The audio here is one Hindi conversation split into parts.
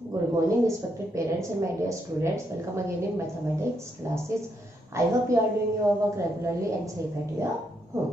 Good morning, respected parents and my dear students. Welcome again in mathematics classes. I hope you are doing your work regularly and safe at your home.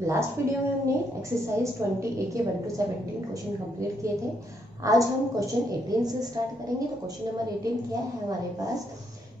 Last video में हमने एक्सरसाइज 20 ए के 1 टू 17 क्वेश्चन कंप्लीट किए थे आज हम क्वेश्चन 18 से स्टार्ट करेंगे तो क्वेश्चन नंबर 18 क्या है हमारे पास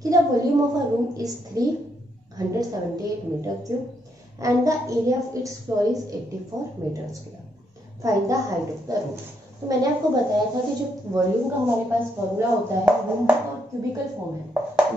कि the volume of a room is 378 meter cube and the area of its floor is 84 meter square find the height of the room तो मैंने आपको बताया था कि जो वॉल्यूम का हमारे पास फॉर्मूला होता है रूम का क्यूबिकल फॉर्म है।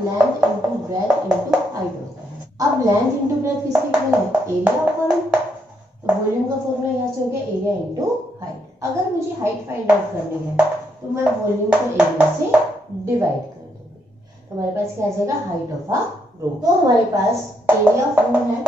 Length into breadth into height होता है। अब लेंथ इनटू ब्रेथ किसके इक्वल है? एरिया ऑफ़ रूम वॉल्यूम का फॉर्मूला यहाँ से हो गया एरिया इनटू हाइट अगर मुझे हाइट फाइंड आउट करनी है तो मैं वॉल्यूम को एरिया से डिवाइड कर दूँगी। तो हमारे पास क्या आ जाएगा? हाइट ऑफ़ अ रूम तो हमारे पास एरिया ऑफ़ रूम है।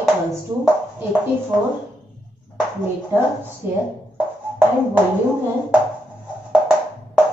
Equals to 84 meter, square and volume है।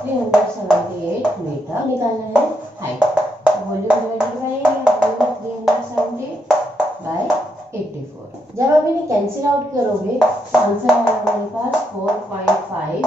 378 मीटर निकालना है। Height volume divided by volume 378 by 84 जब आप इन्हें कैंसिल आउट करोगे तो आंसर आएगा हमारे पास 4.5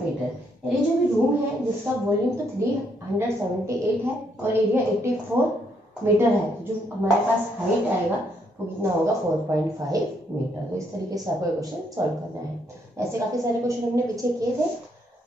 मीटर यानी जो भी रूम है, जिसका वॉल्यूम तो 378 है, और एरिया 84 मीटर है जो हमारे पास हाइट आएगा वो कितना होगा 4.5 मीटर तो इस तरीके से आपको क्वेश्चन सॉल्व करना है। ऐसे काफ़ी सारे क्वेश्चन हमने पीछे किए थे।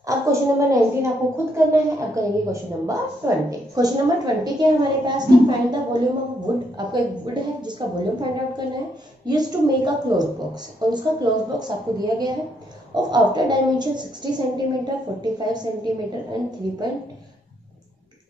अब क्वेश्चन नंबर 19 आपको खुद करना है। अब करेंगे क्वेश्चन नंबर 20 क्वेश्चन नंबर 20 क्या है हमारे पास कि find the volume of wood आपको एक वुड है जिसका वॉल्यूम फाइंड आउट करना है। Use to make a close box और उसका क्लोज बॉक्स आपको दिया गया है। Of after dimension 60 centimeter 45 centimeter and 3 point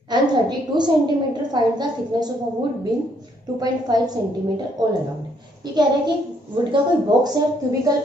and 32 centimeter find the thickness of a wood beam 2.5 centimeter all around ये कह रहा है कि वुड का कोई बॉक्स है क्यूबिकल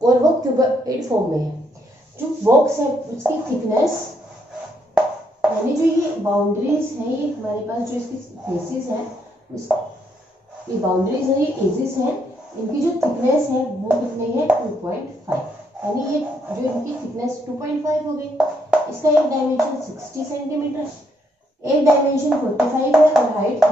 और वो क्यूबॉइड फॉर्म में है। जो बॉक्स है, उसकी थिकनेस यानी जो ये बाउंड्रीज है, ये हमारे पास जो इसकी फेसिस है, उस ये बाउंड्रीज है, ये एजिस है, इनकी जो थिकनेस है, वो कितनी है? 2.5 यानी ये जो इनकी थिकनेस 2.5 हो गई, इसका एक डायमेंशन 60 सेंटीमीटर एक डायमेंशन 45 है और हाइट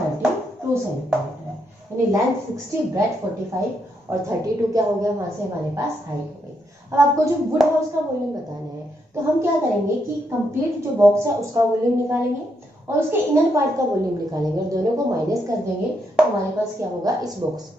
32 सेंटीमीटर है। यानी लेंथ 60 ब्रेथ 45 और 32 क्या हो गया? वहाँ से हमारे पास हाइट हो गई। अब आपको जो वुड हाउस का वॉल्यूम बताना है तो हम क्या करेंगे कि कंप्लीट जो बॉक्स है, उसका वॉल्यूम निकालेंगे और उसके इनर पार्ट का वॉल्यूम निकालेंगे और दोनों को माइनस कर देंगे तो हमारे पास क्या होगा? इस बॉक्स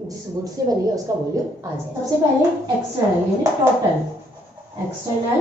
जिस वुड से बनी है, उसका वॉल्यूम आ जाए सबसे पहले एक्सटर्नल यानी total external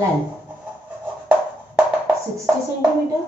length 60 centimeter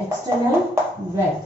external breadth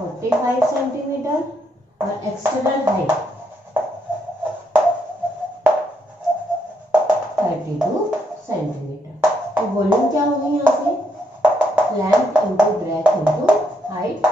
45 centimeter और एक्सटर्नल हाइट 32 सेंटीमीटर तो वॉल्यूम क्या होगी यहाँ से? Length into breadth into height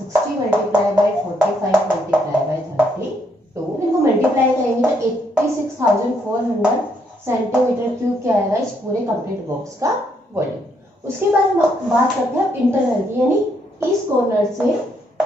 60 multiply by 45 multiply by 32 इनको मल्टीप्लाई करेंगे तो 86,400 सेंटीमीटर क्यूब क्या आएगा इस पूरे कंप्लीट बॉक्स का वॉल्यूम उसके बाद हम बात करते हैं इंटरनल की, यानी इस कॉर्नर से,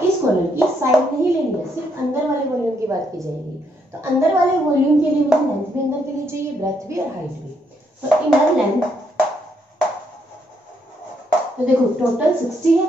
इस कॉर्नर की साइड नहीं लेंगे, सिर्फ़ अंदर वाले वॉल्यूम की बात की जाएगी. तो अंदर वाले वॉल्यूम के लिए मुझे लेंथ भी अंदर के लिए चाहिए ब्रेथ भी और हाइट भी. तो इनर लेंथ तो देखो टोटल 60 है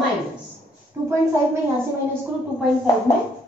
माइनस 2.5 में यहाँ से माइनस करो 2.5 में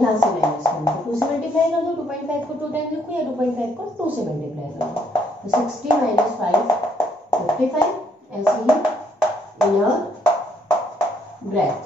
यहाँ से माइनस करो तो 2 से मल्टीप्लाई कर दो 2.5 को 2 टाइम लिखो या 2.5 को 2 से मल्टीप्लाई कर दो। तो 60 माइनस 5 55 ऐसे ही inner breath.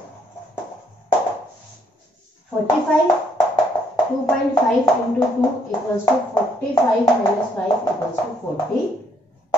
45 2.5 into 2 equals to 45 minus 5 equals to 40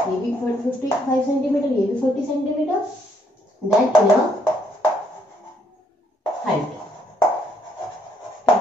ये भी 55 सेंटीमीटर ये भी 40 सेंटीमीटर देन इनर हाइट तो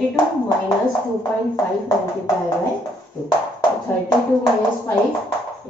वो 32 माइनस 2.5 मल्टीप्लाई बाय 2 तो 32 माइनस 5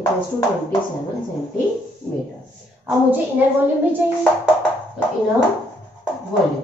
इक्वल्स टू 27 सेंटीमीटर अब मुझे इनर वॉल्यूम भी चाहिए? तो इनर वॉल्यूम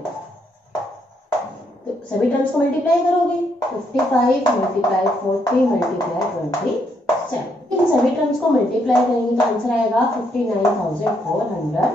तो सभी टर्म्स को मल्टीप्लाई करोगे? 55 मल्टीप्लाई 40 मल्टीप्लाई 27 इन सभी टर्म्स को मल्टीप्लाई करेंगे तो आंसर आएगा 59,400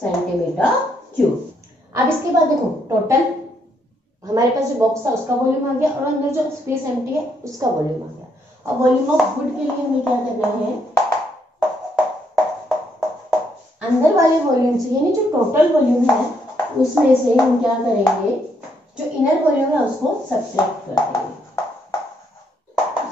सेंटीमीटर क्यूब अब इसके बाद देखो टोटल हमारे पास जो बॉक्स था, उसका वॉल्यूम आ गया और अंदर जो स्पेस एम्प्टी है, उसका वॉल्यूम आ गया। अब वॉल्यूम ऑफ़ वुड के लिए हमें क्या करना है? अंदर वाले वॉल्यूम से, यानी जो टोटल वॉल्यूम है, उसमें से हम क्या करेंगे? जो इनर वॉल्यूम है, उसको सब्ट्रैक्ट कर देंगे।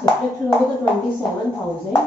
सब्ट्रैक्ट करोगे तो twenty seven thousand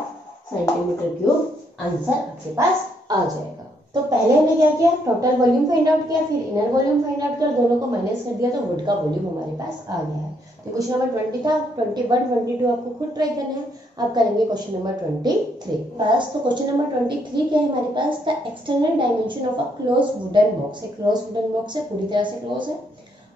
centimeter cube answer आपके पास आ जाएगा। तो पहले हमने क्या किया? टोटल वॉल्यूम फाइंड आउट किया, फिर इनर वॉल्यूम फाइंड आउट कर दोनों को माइनस कर दिया तो वुड का वॉल्यूम हमारे पास आ गया है। तो क्वेश्चन नंबर ट्वेंटी था ट्वेंटी वन ट्वेंटी टू आपको खुद ट्राई करना है। आप करेंगे क्वेश्चन नंबर ट्वेंटी थ्री बस तो क्वेश्चन नंबर ट्वेंटी थ्री क्या है हमारे पास? The external dimension of a close wooden box है। क्लोज वुडन बॉक्स है, पूरी तरह से क्लोज है।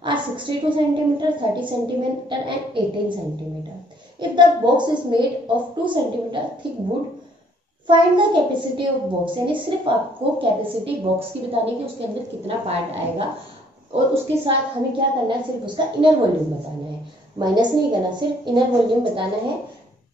are 62 centimeter 30 centimeter and 18 centimeter if the box is made of 2 centimeter thick wood find the capacity of box यानी सिर्फ़ आपको कैपेसिटी बॉक्स की बतानी कि उसके अंदर कितना पार्ट आएगा और उसके साथ हमें क्या करना है? सिर्फ़ उसका इनर वॉल्यूम बताना है। माइनस नहीं करना, सिर्फ़ इनर वॉल्यूम बताना है।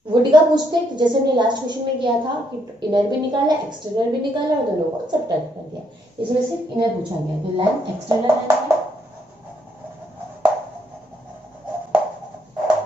वुड का पूछते जैसे हमने लास्ट क्वेश्चन में किया था कि इनर भी निकाला एक्सटर्नल भी निकाला और दोनों को सब्ट्रैक्ट कर दिया। इसमें सिर्फ़ इनर पूछा गया। तो लेंथ एक्सटर्नल लेंथ है।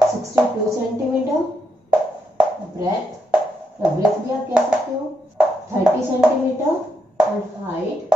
62 सेंटीमीटर ब्रेथ ब्रेथ भी आप कह सकते हो। 30 सेंटीमीटर और हाइट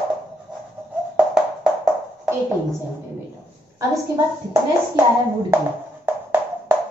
18 सेंटीमीटर। अब इसके बाद थिकनेस क्या है वुड की?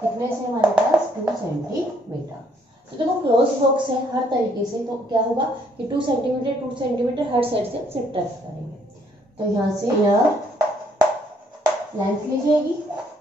थिकनेस है हमारे पास 2 सेंटीमीटर तो देखो क्लोज बॉक्स है हर तरीके से तो क्या होगा कि 2 सेंटीमीटर 2 सेंटीमीटर हर साइड से सिर्फ़ सब्ट्रैक्ट करेंगे। तो यहाँ से यह लेंथ ली जाएगी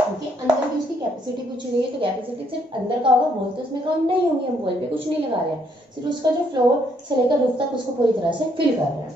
क्योंकि अंदर की उसकी कैपेसिटी पूछ रही है तो कैपेसिटी सिर्फ़ अंदर का होगा वॉल तो उसमें काउंट नहीं होंगे हम वॉल पे कुछ नहीं लगा रहे हैं। सिर्फ़ उसका जो फ्लोर से लेकर रूफ तक उसको पूरी तरह से फिल कर रहे हैं।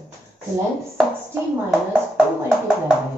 लेंथ 60 माइनस टू मल्टीप्लाई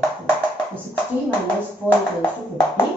तो 60 minus four equals to fifty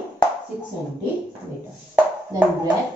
six centimetre then breadth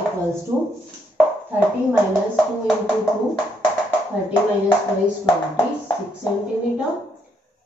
equals to 30 minus two into two 30 minus 4 is 26 centimeter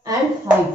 and height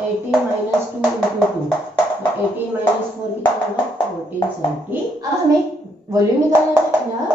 80 minus 2 into 2 तो 80 minus 4 कितना होगा 14 सेंटी अब हमें वॉल्यूम निकालना है यहाँ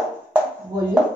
वॉल्यूम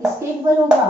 किसके इक्वल होगा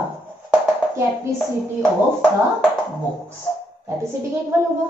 capacity of the box capacity के इक्वल होगा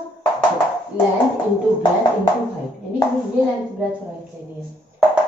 length into breadth into height यानी ये लेंथ ब्रेथ हाइट लेनी है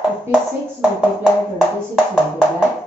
56 मल्टीप्लाई 26 मल्टीप्लाई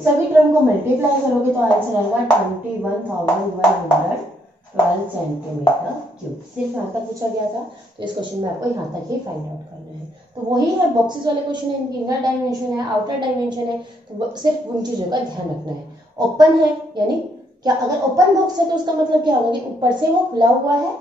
सभी टर्म को मल्टीप्लाई करोगे तो आंसर आएगा twenty one thousand one hundred twelve centimetre cube सिर्फ़ यहाँ तक पूछा गया था तो इस क्वेश्चन में आपको यहाँ तक ही फाइंड आउट करना है। तो वही है बॉक्सेस वाले क्वेश्चन है इनर डायमेंशन है आउटर डायमेंशन है तो सिर्फ़ उन चीज़ों का ध्यान रखना है। ओपन है, यानी क्या अगर ओपन बॉक्स है तो उसका मतलब क्या होगा कि ऊपर से वो खुला हुआ है,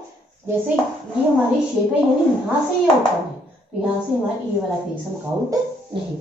जैसे ये हमारी शेप है, यानी यहाँ से ये ओपन है तो यहाँ से हमारी ये वाला फेस हम काउंट नहीं।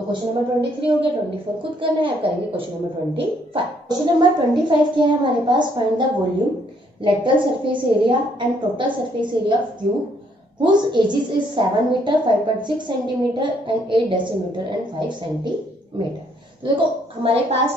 तो क्वेश्चन नंबर ट्वेंटी थ्री हो गया ट्वेंटी फोर खुद करना है, आप करेंगे question number twenty five question number twenty five क्या है हमारे पास? Find the volume lateral surface area and total surface area of cube whose edges is 7 meter 5.6 centimeter and 8 decimeter and 5 centimeter तो देखो, हमारे पास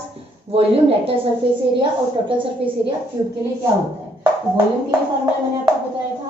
वॉल्यूम लेटरल सरफेस एरिया और टोटल सरफेस एरिया क्यूब के लिए क्या होता है? तो वॉल्यूम के लिए फॉर्मूला मैंने आपको बताया था।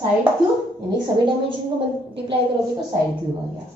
साइड क्यूब यानी सभी डायमेंशन को मल्टीप्लाई करोगे तो साइड क्यूब आ गया।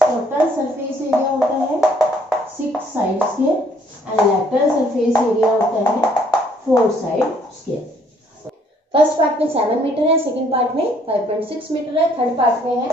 टोटल सरफेस एरिया होता है six side square and lateral surface area होता है four side square first part में सेवन मीटर है सेकंड पार्ट में फाइव पॉइंट सिक्स मीटर है थर्ड पार्ट में है.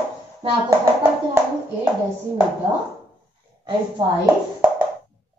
मैं आपको थर्ड पार्ट करा रही हूँ eight decimetre and five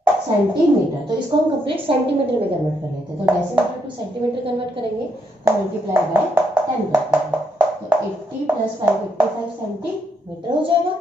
centimetre तो इसको हम कंप्लीट सेंटीमीटर में कन्वर्ट कर लेते हैं। तो डेसीमीटर टू सेंटीमीटर कन्वर्ट करेंगे तो मल्टीप्लाई बाय टेन करते हैं तो eighty plus five eighty five centimetre हो जाएगा।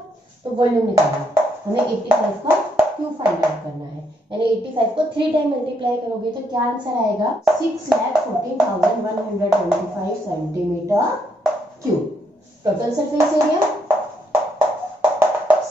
तो वॉल्यूम निकालना हमें 85 का क्यू फाइंड आउट करना है। यानी 85 को थ्री टाइम मल्टीप्लाई करोगे तो क्या आंसर आएगा? Six lakh fourteen thousand one hundred twenty five centimetre cube total surface area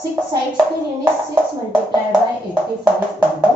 six sides के यानी six multiply by eighty five into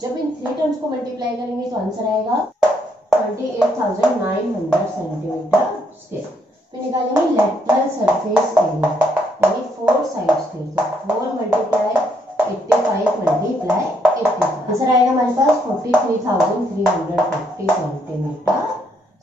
जब इन थ्री टर्म्स को मल्टीप्लाई करेंगे तो आंसर आएगा twenty eight thousand nine hundred centimetre square फिर निकालेंगे लेटरल सरफेस एरिया यानी फोर साइड्स थे तो four multiply eighty five multiply eighty answer आएगा हमारे पास forty three thousand three hundred fifty centimetre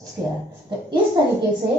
square तो इस तरीके से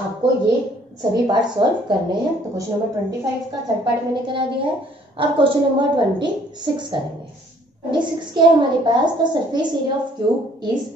आपको ये सभी पार्ट सॉल्व करने हैं। तो क्वेश्चन नंबर ट्वेंटी फाइव का थर्ड पार्ट मैंने करा दिया है। अब क्वेश्चन नंबर ट्वेंटी सिक्स करेंगे। ट्वेंटी सिक्स है हमारे पास? The surface area of cube is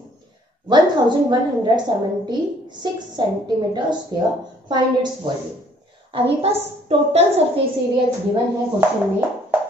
1176 centimetre square find its volume अभी पास टोटल सरफेस एरिया गिवन है क्वेश्चन में।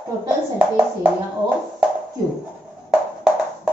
Total surface area of cube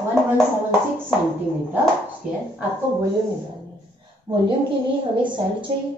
one one seven six centimetre square आपको वॉल्यूम निकालना है। वॉल्यूम के लिए हमें साइड चाहिए।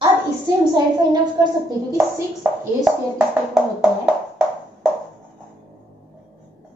अब इससे हम साइड फाइंड आउट कर सकते हैं, क्योंकि सिक्स ए स्क्वायर किसके इक्वल होता है।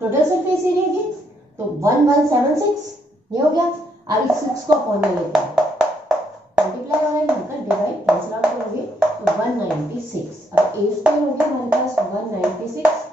टोटल सरफेस एरिया की? तो वन वन सेवन सिक्स ये हो गया। अब इस सिक्स को अपॉन में लेते हैं। मल्टीप्लाई हो रहा है पर डिवाइड कैंसिल आउट करोगे। तो वन नाइनटी सिक्स अब ए स्क्वायर हो गया हमारे पास one ninety six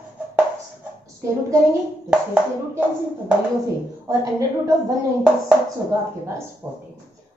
square root करेंगे तो स्क्वायर रूट कैंसिल तो वैल्यू ऑफ़ ए और under root of one ninety six होगा आपके पास फोर्टीन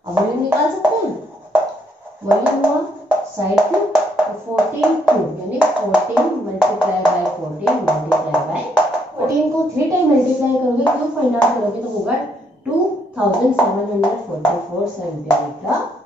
अब वॉल्यूम निकाल सकते हैं? वॉल्यूम हुआ साइड क्यूब तो फोर्टीन क्यूब यानी fourteen multiply by fourteen multiply by fourteen को थ्री टाइम मल्टीप्लाई करोगे क्यूब फाइंड आउट करोगे तो होगा two thousand seven hundred forty four centimetre cube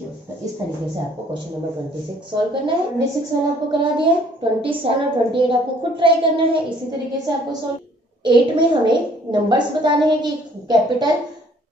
तो इस तरीके से आपको question number twenty six solve करना है। ट्वेंटी सिक्स मैंने आपको करा दिया है। ट्वेंटी सेवन और ट्वेंटी एट आपको खुद ट्राई करना है। इसी तरीके से आपको सोल्व एट में हमें नंबर्स बताने हैं कि कैपिटल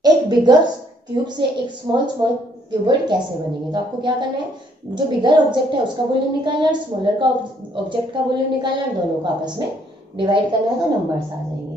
एक बिगर क्यूब से एक स्मॉल स्मॉल क्यूबर्ड कैसे बनेंगे। तो आपको क्या करना है? जो बिगर ऑब्जेक्ट है उसका वॉल्यूम निकालना है स्मॉलर का ऑब्जेक्ट का वॉल्यूम निकालना है दोनों को आपस में डिवाइड करना है तो नंबर्स आ जाएँगे।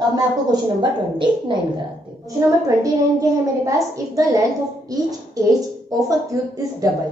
तो अब मैं आपको क्वेश्चन नंबर ट्वेंटी नाइन कराती हूँ। क्वेश्चन नंबर ट्वेंटी नाइन के है मेरे पास। If the length of each edge of a cube is double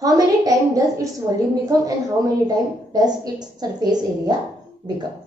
how many time does its volume become and how many time does its surface area become?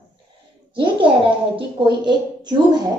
ये कह रहा है कि कोई एक क्यूब है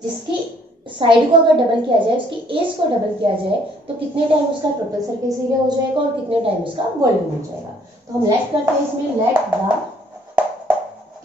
जिसकी साइड को अगर डबल किया जाए, उसकी एज को डबल किया जाए तो कितने टाइम उसका टोटल सरफेस एरिया हो जाएगा और कितने टाइम उसका वॉल्यूम हो जाएगा? तो हम लेट करते हैं इसमें। Let the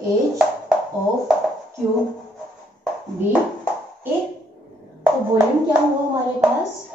edge of cube be a तो वॉल्यूम क्या हुआ हमारे पास?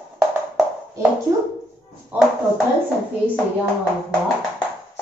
ए क्यूब और टोटल सरफेस एरिया हमारा हुआ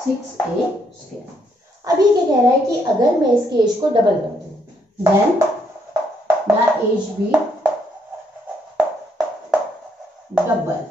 सिक्स ए स्क्वायर अब ये क्या कह रहा है कि अगर मैं इसके एज को डबल कर दूँ then the edge be double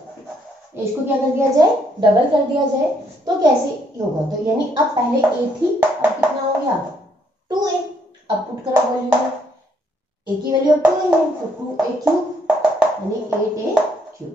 edge को क्या कर दिया जाए? डबल कर दिया जाए. तो कैसे होगा? तो यानी अब पहले ए थी, अब कितना हो गया? टू ए अब पुट करा वॉल्यूम ए की वैल्यू अब टू है तो टू ए क्यूब यानी eight a cube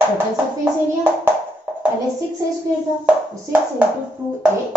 total surface area पहले सिक्स ए स्क्वायर था तो six into two a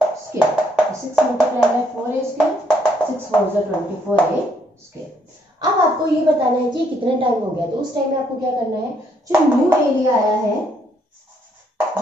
square six multiply by four a square six four जो ट्वेंटी फोर ए स्क्वायर अब आपको ये बताना है कि कितने टाइम हो गया? तो उस टाइम में आपको क्या करना है? जो न्यू एरिया आया है,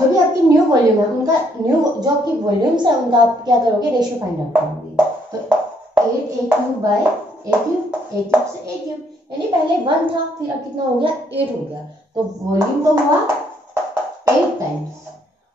जो भी आपकी न्यू वॉल्यूम है, उनका न्यू जो आपकी वॉल्यूम्स है, उनका आप क्या करोगे? रेशियो फाइंड आउट करोगे। तो eight a cube by a cube a cube से ए क्यूब यानी पहले वन था फिर अब कितना हो गया एट हो गया तो वॉल्यूम तो हुआ एट टाइम्स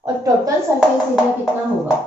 और टोटल सरफेस एरिया कितना होगा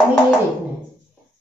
हमें ये देखना है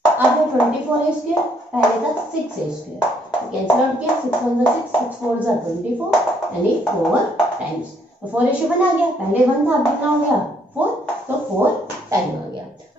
अब है ट्वेंटी फोर ए स्क्वायर पहले था six a square cancel out किया six one six six four जा ट्वेंटी फोर यानी फोर टाइम्स तो फोर रेशियो बना गया पहले वन था अब कितना हो गया फोर तो फोर टाइम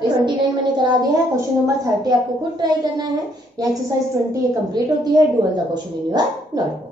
ट्वेंटी नाइन मैंने करा दिया है। क्वेश्चन नंबर थर्टी आपको खुद ट्राई करना है। ये एक्सरसाइज ट्वेंटी ये कंप्लीट होती है। Do all the question in your notebook